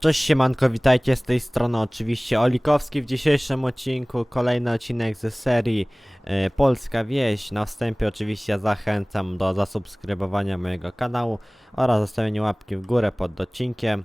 Cześć siemanko, witajcie z tej strony oczywiście Olikowski w dzisiejszym odcinku kolejny odcinek ze serii e, Polska Wieś. Na wstępie oczywiście zachęcam do zasubskrybowania mojego kanału oraz zostawienia łapki w górę pod odcinkiem.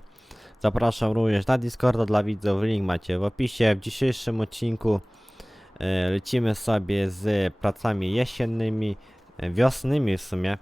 Zapraszam również na Discorda dla widzów, link macie w opisie. W dzisiejszym odcinku e, lecimy sobie z pracami jesiennymi, e, wiosnymi w sumie,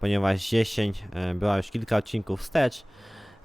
ponieważ jesień e, była już kilka odcinków wstecz.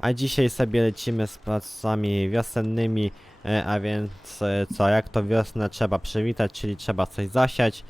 A dzisiaj sobie lecimy z pracami wiosennymi, e, a więc e, co, jak to wiosnę trzeba przywitać, czyli trzeba coś zasiać,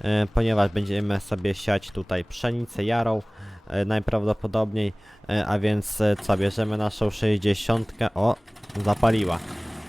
e, ponieważ będziemy sobie siać tutaj pszenicę jarą najprawdopodobniej, a więc co, bierzemy naszą 60, o, zapaliła.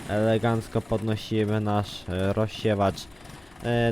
Elegancko podnosimy nasz rozsiewacz.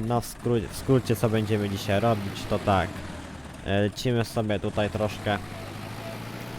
No w, skró w skrócie co będziemy dzisiaj robić, to tak, lecimy sobie tutaj troszkę,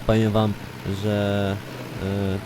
powiem wam, że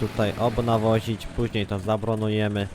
y, tutaj obnawozić, później to zabronujemy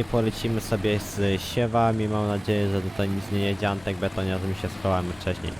i polecimy sobie z siewami, mam nadzieję, że tutaj nic nie jedzie, Antek betoniarz mi się schowamy wcześniej.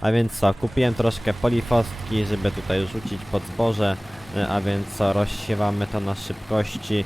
A więc co, kupiłem troszkę polifostki, żeby tutaj rzucić pod zboże, y, a więc co, rozsiewamy to na szybkości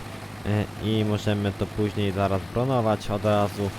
y, i możemy to później zaraz bronować od razu.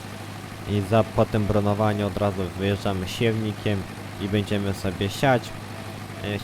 I za, po tym bronowaniu od razu wyjeżdżamy siewnikiem i będziemy sobie siać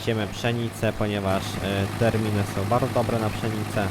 siemy pszenicę, ponieważ e, terminy są bardzo dobre na pszenicę.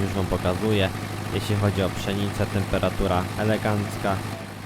Już Wam pokazuję. Jeśli chodzi o pszenicę, temperatura elegancka.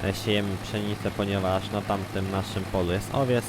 E, siejemy pszenicę, ponieważ na tamtym naszym polu jest owiec.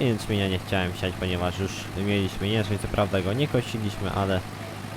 A jęczmienia nie chciałem siać, ponieważ już mieliśmy jęczmień, co prawda go nie kosiliśmy, ale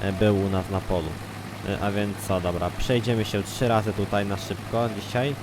e, był u nas na polu. E, a więc co, dobra, przejdziemy się trzy razy tutaj na szybko dzisiaj.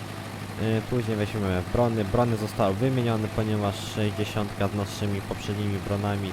Y, Później weźmiemy brony. Brony zostały wymienione, ponieważ 60 z naszymi poprzednimi bronami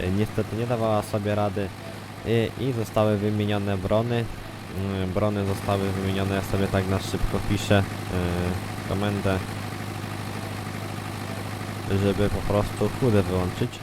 y, niestety nie dawała sobie rady Y, i zostały wymienione brony. Brony zostały wymienione, ja sobie tak na szybko piszę komendę, żeby po prostu chudę wyłączyć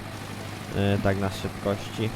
tak na szybkości.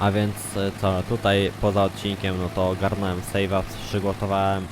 A więc co, tutaj poza odcinkiem no to ogarnąłem save'a, przygotowałem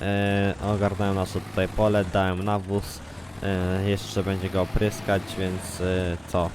E, ogarnąłem nasze tutaj pole, dałem nawóz, e, jeszcze będzie go opryskać, więc e, co,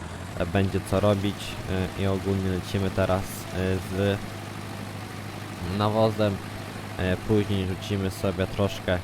będzie co robić. I ogólnie lecimy teraz z nawozem, później rzucimy sobie troszkę,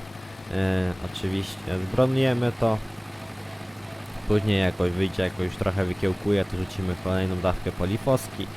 oczywiście zbronujemy to, później jakoś wyjdzie, jakoś trochę wykiełkuje, to rzucimy kolejną dawkę polifoski,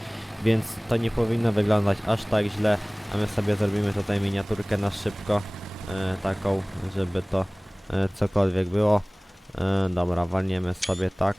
więc to nie powinno wyglądać aż tak źle, a my sobie zrobimy tutaj miniaturkę na szybko, taką, żeby to e, cokolwiek było. E, dobra, walniemy sobie tak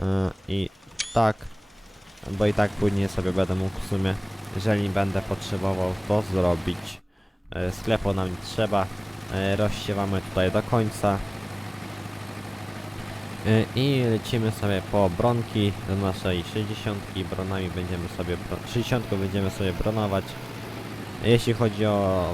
e, i tak, bo i tak później sobie będę mógł w sumie, jeżeli będę potrzebował to zrobić. E, sklepu nam nie trzeba, e, rozsiewamy tutaj do końca. E, I lecimy sobie po bronki do naszej 60. Bronami będziemy sobie, bro 60 będziemy sobie bronować. Jeśli chodzi o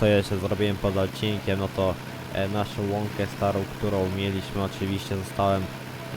co jeszcze zrobiłem poza odcinkiem, no to e, naszą łąkę starą, którą mieliśmy oczywiście zostałem,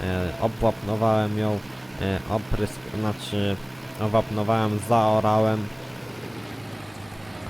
e, obwapnowałem ją, e, oprysk, znaczy owapnowałem, zaorałem,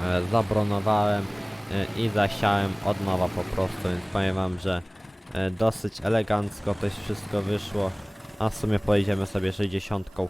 e, zabronowałem e, i zasiałem od nowa po prostu, więc powiem wam, że e, dosyć elegancko to wszystko wyszło, a w sumie pojedziemy sobie 60, e,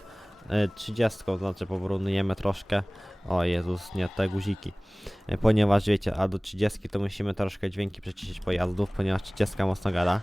30, znaczy porównujemy troszkę, o Jezus, nie te guziki. E, Ponieważ wiecie, a do 30 to musimy troszkę dźwięki przeciszyć pojazdów, ponieważ 30 mocno gada.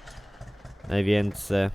E, Więc e,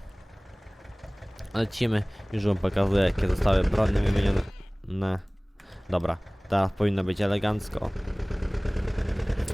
lecimy. Już wam pokazuję jakie zostały brony wymienione. Ne. Dobra, teraz powinno być elegancko.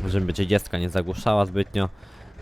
Żeby 30 nie zagłuszała zbytnio.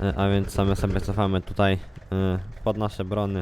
E, A więc same sobie cofamy tutaj e, pod nasze brony.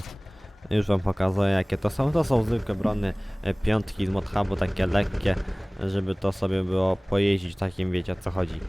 Już wam pokazuję jakie to są. To są zwykłe brony e, piątki z modhubu, takie lekkie, żeby to sobie było pojeździć, takim wiecie o co chodzi.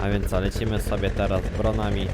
A więc co, lecimy sobie teraz bronami.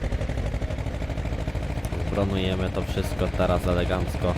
Bronujemy to wszystko teraz elegancko.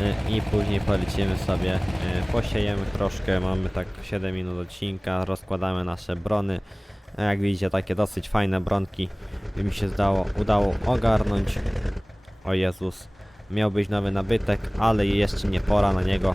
E, I później polecimy sobie, e, posiejemy troszkę, mamy tak 7 minut odcinka, rozkładamy nasze brony. Jak widzicie, takie dosyć fajne bronki mi się zdało, udało ogarnąć. O Jezus, miał być nowy nabytek, ale jeszcze nie pora na niego.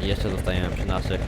Jeszcze zostajemy przy naszych.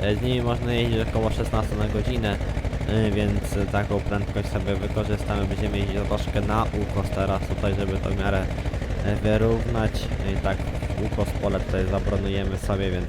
E, Z nimi można jeździć około 16 na godzinę, e, więc taką prędkość sobie wykorzystamy. Będziemy jeździć troszkę na ukos teraz tutaj, żeby to w miarę e, wyrównać. I tak ukos pole tutaj zabronujemy sobie, więc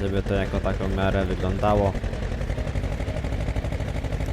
żeby to jako taką miarę wyglądało.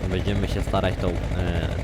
Będziemy się starać tą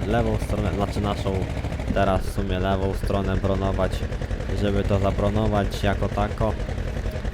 lewą stronę, znaczy naszą teraz w sumie lewą stronę bronować, żeby to zabronować jako tako,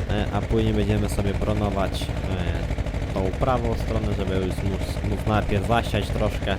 e, a później będziemy sobie bronować e, tą prawą stronę, żeby móc, móc najpierw zasiać troszkę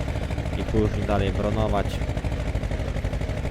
i później dalej bronować.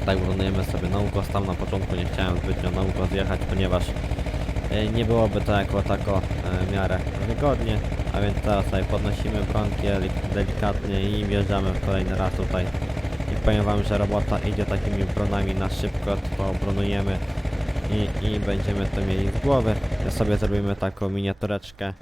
Tak bronujemy sobie na ukos, tam na początku nie chciałem zbytnio na ukos jechać, ponieważ e, nie byłoby to jako tako w miarę wygodnie, a więc teraz sobie podnosimy delik- delikatnie i wjeżdżamy w kolejny raz tutaj. Powiem wam, że robota idzie takimi bronami na szybko, to bronujemy i, i będziemy to mieli z głowy. My sobie zrobimy taką miniatureczkę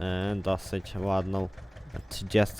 e, dosyć ładną, 30.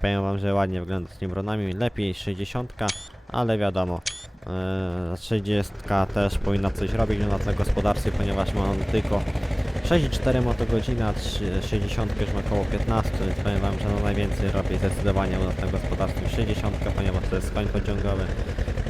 Powiem wam, że ładnie wygląda z tymi bronami, lepiej 60, ale wiadomo, e, 30 też powinna coś robić na tym gospodarstwie, ponieważ ma on tylko 6,4 motogodziny, a trzy- 60 już ma około 15, więc powiem wam, że no najwięcej robi zdecydowanie u nas na gospodarstwie 60, ponieważ to jest koń pociągowy.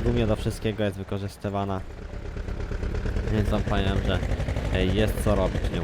Głównie do wszystkiego jest wykorzystywana, więc wam powiem, że e, jest co robić nią.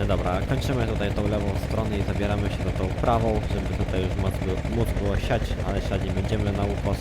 E, Dobra, kończymy tutaj tą lewą stronę i zabieramy się do tą prawą, żeby tutaj już móc, było- móc było siać, ale siać nie będziemy na ukos,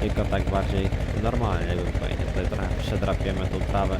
tylko tak bardziej normalnie, jakbym powiedział. Tutaj trochę przedrapiemy tą trawę,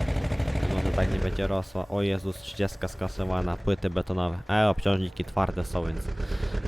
tak nie będzie rosła. O Jezus, 30 skasowana, płyty betonowe. E, obciążniki twarde są, więc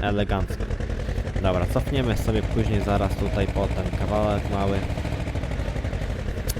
elegancko. Dobra, cofniemy sobie później zaraz tutaj po ten kawałek mały,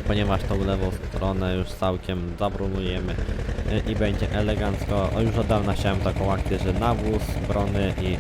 ponieważ tą lewą stronę już całkiem zabrunujemy y, i będzie elegancko. O, już od dawna chciałem taką akcję, że nawóz, brony i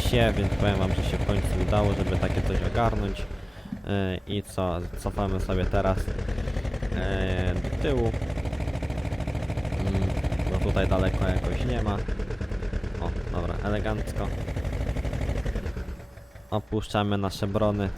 sie, więc powiem wam, że się w końcu udało, żeby takie coś ogarnąć. Y, I co, cofamy sobie teraz y, do tyłu. Tutaj daleko jakoś nie ma. O, dobra, elegancko. Opuszczamy nasze brony.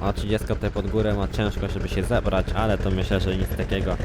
A 30 tutaj pod górę ma ciężko, żeby się zebrać, ale to myślę, że nic takiego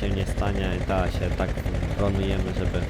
się nie stanie da się tak bronujemy, żeby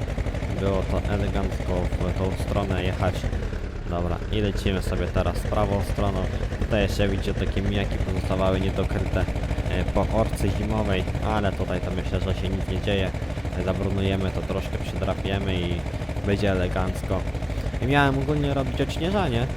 było to elegancko w tą stronę jechać. Dobra, i lecimy sobie teraz prawą stroną. Tutaj jeszcze widzicie takie mijaki pozostawały niedokryte po orce zimowej, ale tutaj to myślę, że się nic nie dzieje. Zabrunujemy to troszkę, przydrapiemy i będzie elegancko. Miałem ogólnie robić odśnieżanie,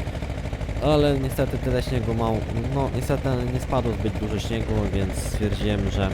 ale niestety tyle śniegu mało, no niestety nie spadło zbyt dużo śniegu, więc stwierdziłem, że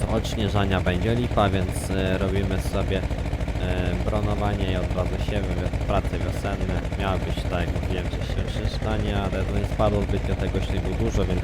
do odśnieżania będzie lipa, więc e, robimy sobie e, bronowanie i od razu siewy, prace wiosenne. Miało być tak jak mówiłem wcześniej odśnieżanie, ale to nie spadło zbytnio tego śniegu dużo, więc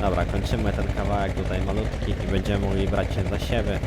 dobra, kończymy ten kawałek tutaj malutki i będziemy mogli brać się za siewy.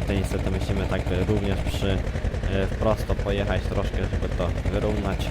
Tutaj niestety musimy tak również przy e, prosto pojechać troszkę, żeby to wyrównać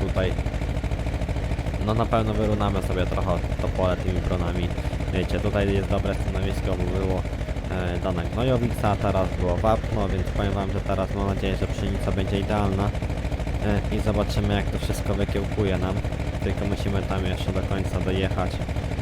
tutaj no na pewno wyrównamy sobie trochę to pole tymi bronami. Wiecie, tutaj jest dobre stanowisko, bo było e, dana gnojowica, teraz było wapno, więc powiem wam, że teraz mam nadzieję, że pszenica będzie idealna e, i zobaczymy jak to wszystko wykiełkuje nam. Tylko musimy tam jeszcze do końca dojechać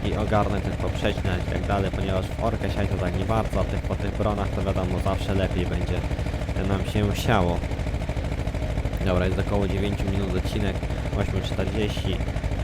i ogarnąć ten poprzeczniak i tak dalej, ponieważ w orkę siać to tak nie bardzo, a tych, po tych bronach to wiadomo zawsze lepiej będzie e, nam się siało. Dobra, jest około 9 minut odcinek, 8.40,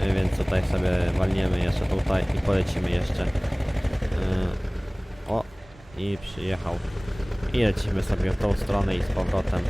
y, więc tutaj sobie walniemy jeszcze tutaj i polecimy jeszcze. Y, O, i przyjechał. I lecimy sobie w tą stronę i z powrotem.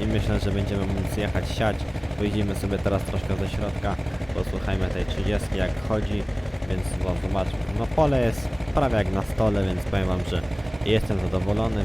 I myślę, że będziemy móc jechać siać. Wyjdziemy sobie teraz troszkę ze środka, posłuchajmy tej 30 jak chodzi, więc no, zobaczmy. No pole jest prawie jak na stole, więc powiem wam, że jestem zadowolony.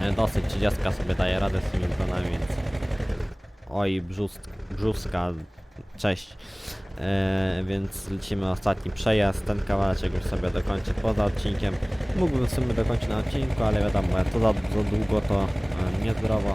E, Dosyć 30 sobie daje radę z tymi bronami, więc... Oj, brzusk, brzuska, cześć. E, więc lecimy ostatni przejazd, ten kawałeczek już sobie dokończę poza odcinkiem. Mógłbym w sumie dokończyć na odcinku, ale wiadomo, to za, za długo to e, niezdrowo,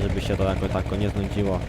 żeby się to jako tako nie znudziło.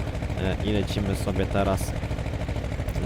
E, I lecimy sobie teraz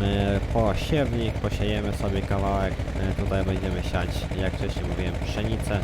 e, po siewnik, posiejemy sobie kawałek, e, tutaj będziemy siać, jak wcześniej mówiłem, pszenicę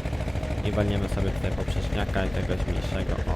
i walniemy sobie tutaj poprzeczniaka jakiegoś mniejszego, o,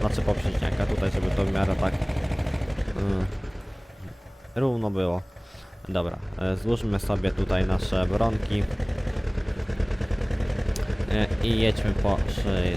znaczy poprzeczniaka tutaj, żeby to w miarę tak mm, równo było. Dobra, e, złóżmy sobie tutaj nasze bronki i jedźmy po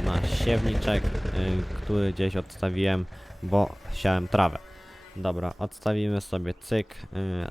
nasz siewniczek, który gdzieś odstawiłem, bo siałem trawę. Dobra, odstawimy sobie cyk,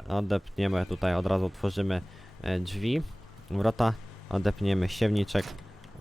yy, odepniemy tutaj, od razu otworzymy yy, drzwi, wrota, odepniemy siewniczek,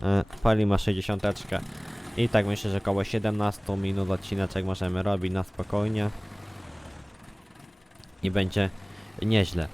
yy, palimy 60 i tak myślę, że około 17 minut odcineczek możemy robić na spokojnie i będzie nieźle.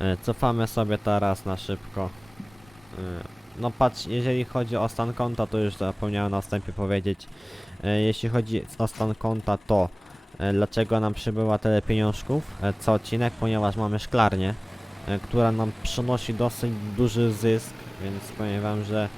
Yy, cofamy sobie teraz na szybko. No patrz, jeżeli chodzi o stan konta, to już zapomniałem na wstępie powiedzieć. E, Jeśli chodzi o stan konta, to e, dlaczego nam przybyła tyle pieniążków e, co odcinek, ponieważ mamy szklarnię, e, która nam przynosi dosyć duży zysk, więc powiem wam, że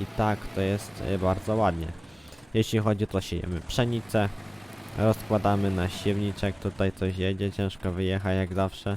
i tak to jest e, bardzo ładnie. Jeśli chodzi to siejemy pszenicę, rozkładamy na siewniczek, tutaj coś jedzie, ciężko wyjechać jak zawsze.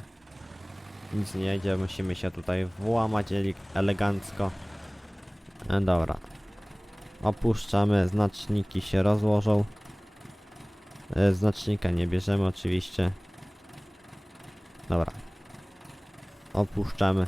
Nic nie jedzie, musimy się tutaj włamać ele- elegancko. E, dobra. Opuszczamy, znaczniki się rozłożą. E, Znacznika nie bierzemy oczywiście. Dobra. Opuszczamy.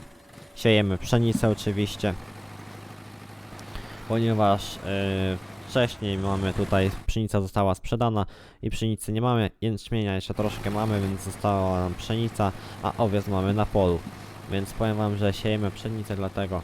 Siejemy pszenicę oczywiście. Ponieważ e, wcześniej mamy tutaj, pszenica została sprzedana i pszenicy nie mamy, jęczmienia jeszcze troszkę mamy, więc została nam pszenica, a owiec mamy na polu. Więc powiem wam, że siejemy pszenicę dlatego.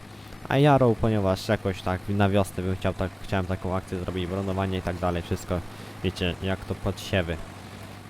A jarą, ponieważ jakoś tak na wiosnę bym chciał tak, chciałem taką akcję zrobić, bronowanie i tak dalej, wszystko wiecie, jak to podsiewy.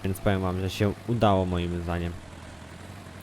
Więc powiem wam, że się udało moim zdaniem.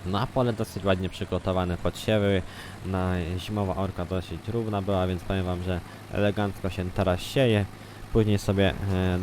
No a pole dosyć ładnie przygotowane podsiewy, na zimowa orka dosyć równa była, więc powiem wam, że elegancko się teraz sieje. Później sobie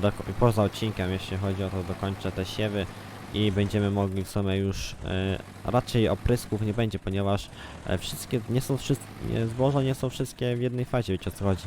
e, poza odcinkiem, jeśli chodzi o to, dokończę te siewy i będziemy mogli w sumie już e, raczej oprysków nie będzie, ponieważ e, wszystkie nie są wszystkie zboża nie są wszystkie w jednej fazie, wiecie o co chodzi.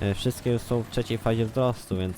E, wszystkie już są w trzeciej fazie wzrostu, więc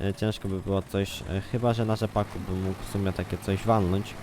e, ciężko by było coś, e, chyba że na rzepaku bym mógł w sumie takie coś walnąć,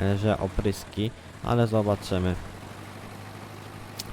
e, że opryski, ale zobaczymy.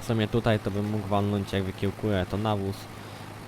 W sumie tutaj to bym mógł walnąć jak wykiełkuję to nawóz,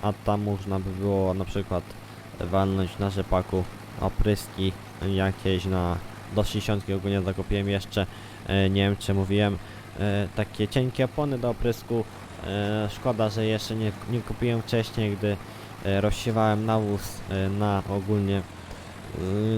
a tam można by było na przykład walnąć na rzepaku opryski jakieś na do 60 ogólnie zakupiłem jeszcze e, nie wiem czy mówiłem e, takie cienkie opony do oprysku. E, szkoda, że jeszcze nie, nie kupiłem wcześniej gdy rozsiewałem nawóz na ogólnie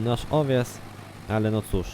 nasz owiec ale no cóż.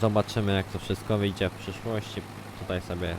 Zobaczymy jak to wszystko wyjdzie w przyszłości. Tutaj sobie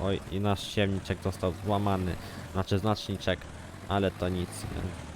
oj i nasz siewniczek został złamany znaczy znaczniczek ale to nic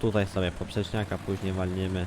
tutaj sobie poprzeczniaka później walniemy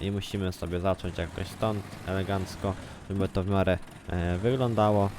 i musimy sobie zacząć jakoś stąd elegancko, żeby to w miarę e, wyglądało.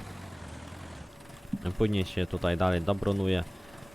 Później się tutaj dalej dobronuje,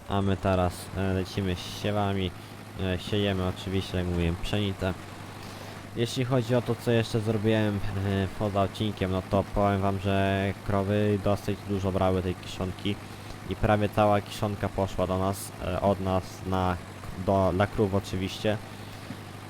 a my teraz e, lecimy z siewami. E, siejemy oczywiście, jak mówiłem, pszenicę. Jeśli chodzi o to, co jeszcze zrobiłem e, poza odcinkiem, no to powiem wam, że krowy dosyć dużo brały tej kiszonki i prawie cała kiszonka poszła do nas, e, od nas na, do, dla krów oczywiście.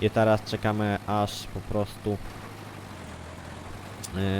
I teraz czekamy aż po prostu yy,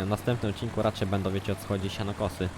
w następnym odcinku raczej będą wiecie o co chodzi sianokosy,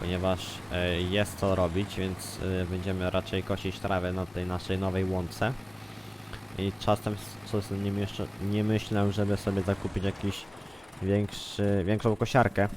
ponieważ yy, jest co robić, więc będziemy raczej kosić trawę na tej naszej nowej łące. I czasem nie, myślę, nie myślę, żeby sobie zakupić jakiś większy, większą kosiarkę.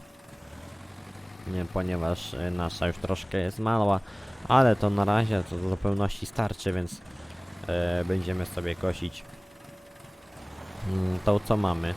Nie, ponieważ y, nasza już troszkę jest mała, ale to na razie to do zupełności starczy, więc y, będziemy sobie kosić mm, tą co mamy.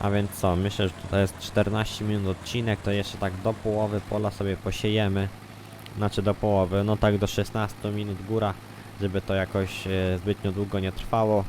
A więc co, myślę, że tutaj jest 14 minut odcinek, to jeszcze tak do połowy pola sobie posiejemy. Znaczy do połowy, no tak do 16 minut góra, żeby to jakoś e, zbytnio długo nie trwało.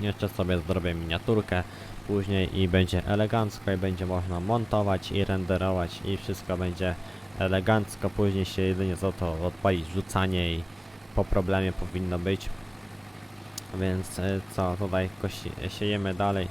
Jeszcze sobie zrobię miniaturkę później i będzie elegancko i będzie można montować i renderować i wszystko będzie elegancko. Później się jedynie za to odpalić wrzucanie i po problemie powinno być. Więc e, co, tutaj kosi, siejemy dalej.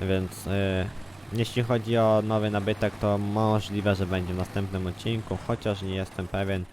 Więc e, jeśli chodzi o nowy nabytek, to możliwe, że będzie w następnym odcinku, chociaż nie jestem pewien.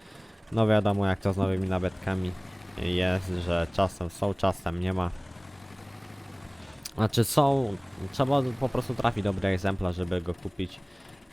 No wiadomo jak to z nowymi nabytkami jest, że czasem są, czasem nie ma. Znaczy są, trzeba po prostu trafić dobry egzemplarz, żeby go kupić.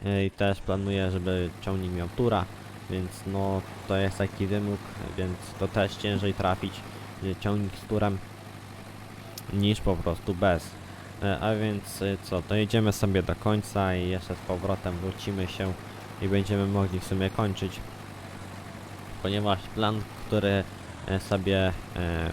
E, I też planuję, żeby ciągnik miał tura, więc no to jest taki wymóg, więc to też ciężej trafić e, ciągnik z turem niż po prostu bez. E, A więc co, to jedziemy sobie do końca i jeszcze z powrotem wrócimy się i będziemy mogli w sumie kończyć. Ponieważ plan, który sobie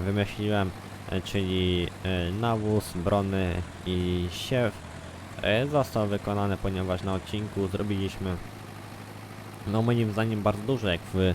wymyśliłem czyli e, nawóz, brony i siew. E, został wykonany, ponieważ na odcinku zrobiliśmy no moim zdaniem bardzo dużo, jak w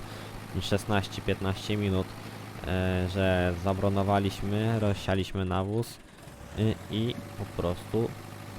16-15 minut, e, że zabronowaliśmy, rozsialiśmy nawóz i po prostu,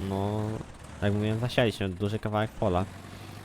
no, jak mówiłem, zasialiśmy duży kawałek pola.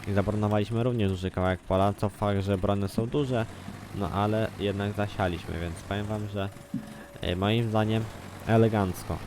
I zabronowaliśmy również duży kawałek pola, co fakt, że brony są duże, no ale jednak zasialiśmy, więc powiem wam, że e, moim zdaniem elegancko.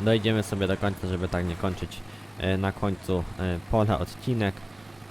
Dojdziemy sobie do końca, żeby tak nie kończyć e, na końcu e, pola odcinek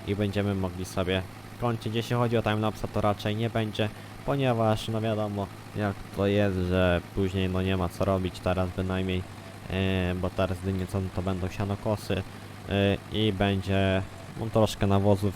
i będziemy mogli sobie kończyć. Jeśli chodzi o timelapsa, to raczej nie będzie, ponieważ no wiadomo jak to jest, że później no nie ma co robić teraz bynajmniej, e, bo teraz jedynie co to będą sianokosy e, i będzie no, troszkę nawozów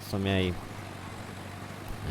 w sumie i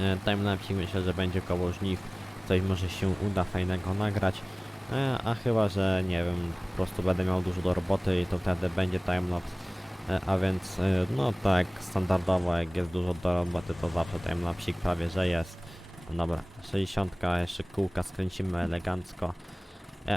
e, timelapsik myślę, że będzie koło żniw, coś może się uda fajnego nagrać. E, a chyba, że nie wiem, po prostu będę miał dużo do roboty i to wtedy będzie timelapse. E, a więc, e, no tak, standardowo jak jest dużo do roboty, to zawsze timelapsik prawie, że jest. No dobra, 60, jeszcze kółka skręcimy elegancko.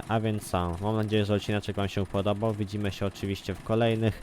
A więc co, mam nadzieję, że odcinek Wam się podobał. Widzimy się oczywiście w kolejnych.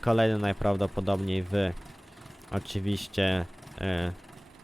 Kolejny najprawdopodobniej w oczywiście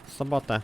w sobotę.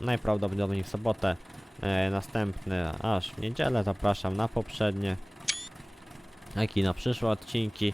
Najprawdopodobniej w sobotę. E, następny aż w niedzielę. Zapraszam na poprzednie, jak i na przyszłe odcinki.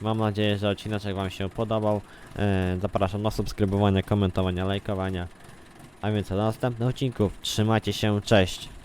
Mam nadzieję, że odcinek Wam się podobał. E, zapraszam na subskrybowanie, komentowanie, lajkowania. A więc do następnych odcinków. Trzymajcie się, cześć!